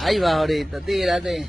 Ahí va ahorita, tírate.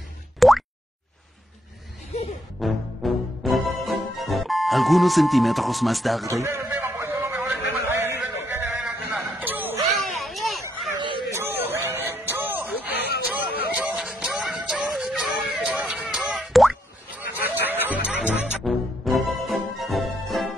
Algunos centímetros más tarde.